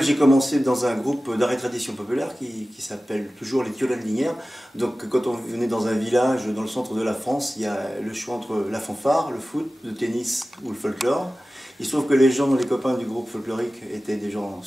fait, j'ai commencé dans un groupe d'art et tradition populaire qui, s'appelle toujours les Tiolas de Linière. Donc, quand on venait dans un village dans le centre de la France, il y a le choix entre la fanfare, le foot, le tennis ou le folklore. Il se trouve que les gens, les copains du groupe folklorique, étaient des gens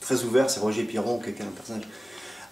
très ouverts. C'est Roger Piron, est un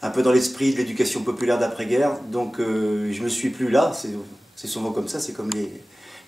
un peu dans l'esprit de l'éducation populaire d'après-guerre. Donc, euh, je me suis plus là. C'est souvent comme ça. C'est comme les,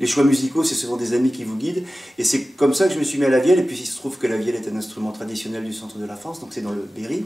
les choix musicaux, c'est souvent des amis qui vous guident. Et c'est comme ça que je me suis mis à la vielle. Et puis il se trouve que la vielle est un instrument traditionnel du centre de la France, donc c'est dans le Berry,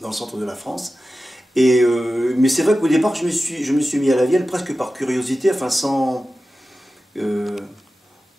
dans le centre de la France. Euh, mais c'est vrai qu'au départ, je me, suis, mis à la vielle presque par curiosité, enfin sans. Euh,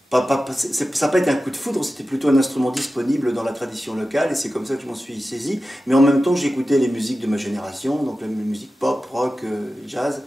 pas, pas, ça n'a pas été un coup de foudre, c'était plutôt un instrument disponible dans la tradition locale, et c'est comme ça que je m'en suis saisi. Mais en même temps, j'écoutais les musiques de ma génération, donc la musique pop, rock, euh, jazz.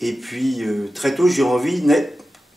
Et puis, très tôt, j'ai envie,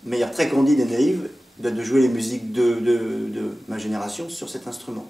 de manière très candide et naïve, de jouer les musiques de, ma génération sur cet instrument.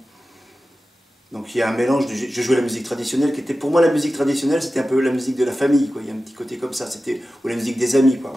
Donc il y a un mélange, de, je jouais la musique traditionnelle qui était, pour moi la musique traditionnelle c'était un peu la musique de la famille, quoi. il y a un petit côté comme ça, c'était, ou la musique des amis. Quoi.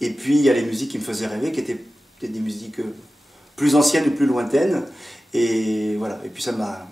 Et puis il y a les musiques qui me faisaient rêver, qui étaient des musiques euh, plus anciennes ou plus lointaines. Et voilà, et puis ça m'a,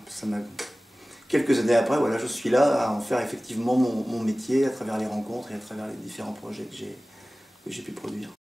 quelques années après, voilà, je suis là à en faire effectivement mon, mon, métier à travers les rencontres et à travers les différents projets que j'ai pu produire.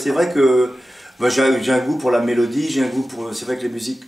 C'est vrai que bah, j'ai un goût pour la mélodie, j'ai un goût pour. C'est vrai que les musiques.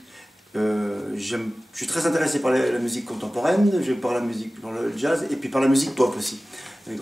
Euh, je suis très intéressé par la, musique contemporaine, par la musique, par le jazz et puis par la musique pop aussi. Donc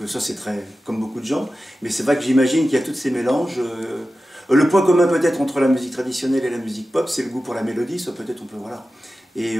euh, ça c'est très comme beaucoup de gens, mais c'est vrai que j'imagine qu'il y a tous ces mélanges. Euh, le point commun peut-être entre la musique traditionnelle et la musique pop, c'est le goût pour la mélodie, ça peut-être on peut voilà. Et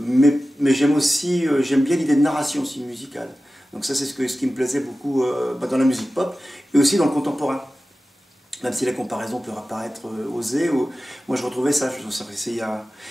mais, mais j'aime aussi, j'aime bien l'idée de narration aussi musicale. Donc ça c'est ce, ce qui me plaisait beaucoup bah, dans la musique pop et aussi dans le contemporain même si la comparaison peut apparaître euh, osée. moi, je retrouvais ça, je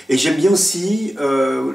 Et j'aime bien aussi, euh,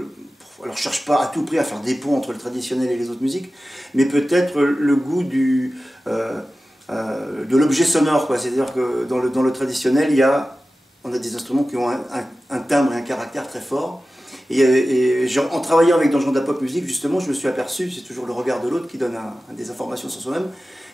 alors je cherche pas à tout prix à faire des ponts entre le traditionnel et les autres musiques, mais peut-être le goût du, euh, de l'objet sonore. C'est-à-dire que dans le, dans le traditionnel, il y a, on a des instruments qui ont un, timbre et un caractère très fort. Et, en travaillant avec Donjon de la pop musique, justement, je me suis aperçu, c'est toujours le regard de l'autre qui donne des informations sur soi-même,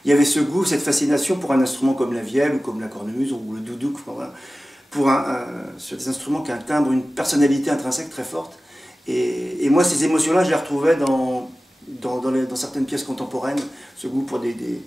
il y avait ce goût, cette fascination pour un instrument comme la vielle ou comme la cornemuse ou le doudouk, pour un, sur des instruments qui ont un timbre, une personnalité intrinsèque très forte. Et, moi, ces émotions-là, je les retrouvais dans, dans, certaines pièces contemporaines, ce goût pour des, des,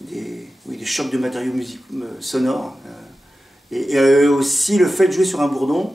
des, des chocs de matériaux euh, sonores. Euh, et, euh, aussi le fait de jouer sur un bourdon,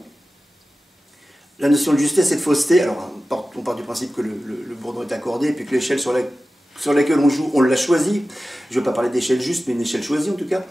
la notion de justesse et de fausseté. Alors, on part, du principe que le, le bourdon est accordé, et puis que l'échelle sur laquelle sur laquelle on joue, on l'a choisi. Je ne veux pas parler d'échelle juste, mais une échelle choisie en tout cas.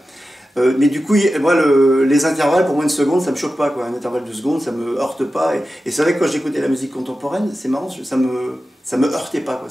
Euh, mais du coup, les intervalles, pour moi, une seconde, ça me choque pas. Un intervalle de seconde, ça me heurte pas. Et, c'est vrai que quand j'écoutais la musique contemporaine, c'est marrant, ça me, ça me heurtait pas.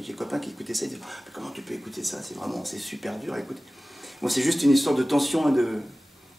J'ai des copains qui écoutaient ça, ils disaient mais Comment tu peux écouter ça? C'est vraiment, c'est super dur à écouter. Bon, c'est juste une histoire de tension et de,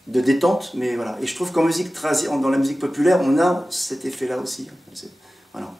de détente, mais voilà. Et je trouve qu'en musique, dans la musique populaire, on a cet effet-là aussi. Voilà.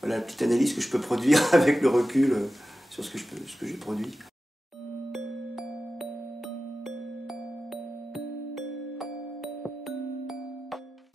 voilà la petite analyse que je peux produire avec le recul. Sur ce que, je peux, ce que j'ai produit.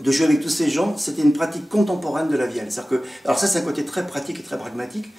De jouer avec tous ces gens, c'était une pratique contemporaine de la vielle. Que, alors ça, c'est un côté très pratique et très pragmatique.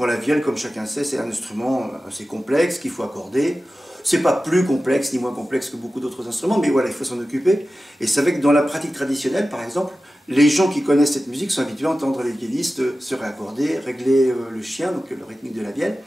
La vielle, comme chacun sait, c'est un instrument assez complexe qu'il faut accorder. C'est pas plus complexe ni moins complexe que beaucoup d'autres instruments, mais voilà, il faut s'en occuper. Et c'est vrai que dans la pratique traditionnelle, par exemple, les gens qui connaissent cette musique sont habitués à entendre les viellistes se réaccorder, régler euh, le chien, donc le rythmique de la vielle.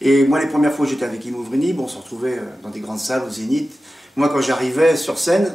Et moi, les premières fois où j'étais avec Imo bon, on se retrouvait euh, dans des grandes salles au Zénith. Moi, quand j'arrivais sur scène,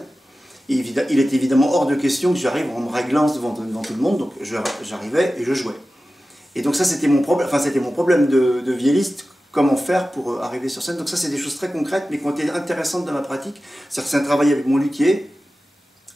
il était évidemment hors de question que j'arrive en me réglant devant, tout le monde, donc j'arrivais et je jouais. Et donc ça, c'était mon problème, enfin, mon problème de, vielliste comment faire pour euh, arriver sur scène. Donc ça, c'est des choses très concrètes, mais qui ont été intéressantes dans ma pratique. C'est un travail avec mon luthier,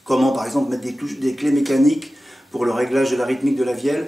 comment par exemple mettre des, clés mécaniques pour le réglage de la rythmique de la vielle,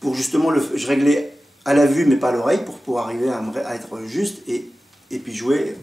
pour justement, le, je réglais à la vue mais pas à l'oreille, pour, arriver à, à, être juste, et puis jouer,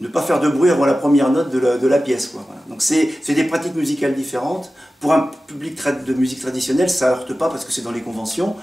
ne pas faire de bruit avant la première note de la, pièce. Quoi, Donc c'est des pratiques musicales différentes. Pour un public de musique traditionnelle, ça heurte pas parce que c'est dans les conventions.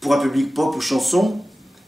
Pour un public pop ou chanson,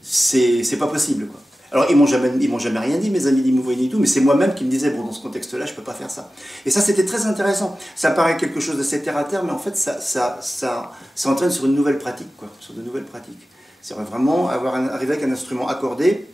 c'est pas possible. Quoi. Alors, ils m'ont jamais, jamais rien dit, mes amis d'Imouvrini et tout, mais c'est moi-même qui me disais, bon, dans ce contexte-là, je peux pas faire ça. Et ça, c'était très intéressant. Ça paraît quelque chose d'assez terre à terre, mais en fait, ça, ça, ça, ça entraîne sur une nouvelle pratique, quoi, sur de nouvelles pratiques. C'est vraiment avoir arriver avec un instrument accordé,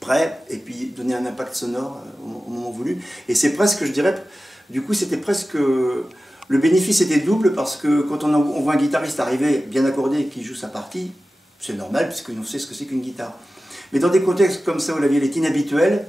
prêt et puis donner un impact sonore au, moment voulu. Et c'est presque, je dirais, du coup, c'était presque. Le bénéfice était double parce que quand on, on voit un guitariste arriver bien accordé et qui joue sa partie, c'est normal puisque nous sait ce que c'est qu'une guitare. Mais dans des contextes comme ça où la vielle est inhabituelle,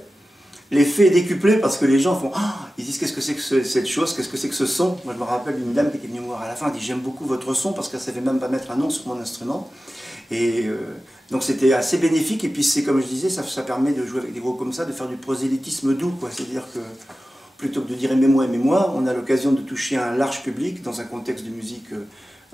l'effet est décuplé parce que les gens font ah, ils disent qu'est-ce que c'est que cette chose, qu'est-ce que c'est que ce son? Moi je me rappelle d'une dame qui était venue me voir à la fin, elle dit j'aime beaucoup votre son parce qu'elle savait même pas mettre un nom sur mon instrument. Et euh, donc c'était assez bénéfique et puis c'est comme je disais, ça, permet de jouer avec des gros comme ça, de faire du prosélytisme doux, quoi. C'est-à-dire que plutôt que de dire aimez-moi, aimez-moi, on a l'occasion de toucher un large public dans un contexte de musique euh,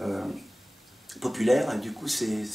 euh, populaire et du coup c'est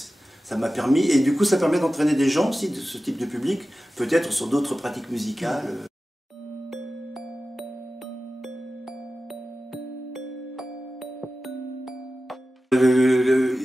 ça m'a permis, et du coup ça permet d'entraîner des gens aussi de ce type de public, peut-être sur d'autres pratiques musicales.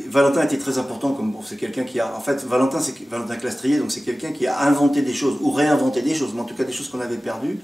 Valentin était très important comme bon, c'est quelqu'un qui a en fait Valentin c'est Valentin Clastrier donc c'est quelqu'un qui a inventé des choses ou réinventé des choses mais en tout cas des choses qu'on avait perdues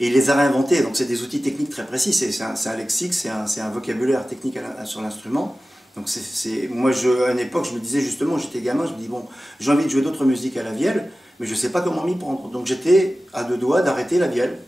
et il les a réinventées donc c'est des outils techniques très précis c'est un, lexique c'est un, vocabulaire technique sur l'instrument donc c'est, moi, je, à une époque, je me disais justement, j'étais gamin, je me dis, bon, j'ai envie de jouer d'autres musiques à la vielle, mais je ne sais pas comment m'y prendre. Donc j'étais à deux doigts d'arrêter la vielle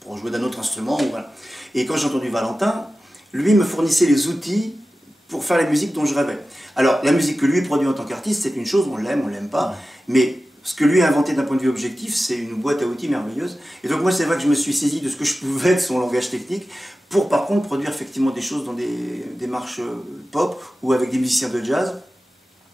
pour jouer d'un autre instrument. Voilà. Et quand j'ai entendu Valentin, lui me fournissait les outils pour faire la musique dont je rêvais. Alors, la musique que lui produit en tant qu'artiste, c'est une chose, on l'aime, on l'aime pas, mais ce que lui a inventé d'un point de vue objectif, c'est une boîte à outils merveilleuse. Et donc moi, c'est vrai que je me suis saisi de ce que je pouvais de son langage technique pour par contre produire effectivement des choses dans des démarches euh, pop ou avec des musiciens de jazz.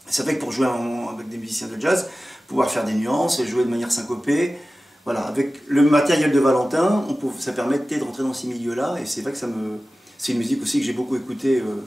C'est vrai que pour jouer avec des musiciens de jazz, pouvoir faire des nuances et jouer de manière syncopée, voilà, avec le matériel de Valentin, on peut, ça permettait de rentrer dans ces milieux-là et c'est vrai que ça me, c'est une musique aussi que j'ai beaucoup écoutée euh,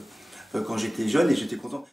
euh, quand j'étais jeune et j'étais content.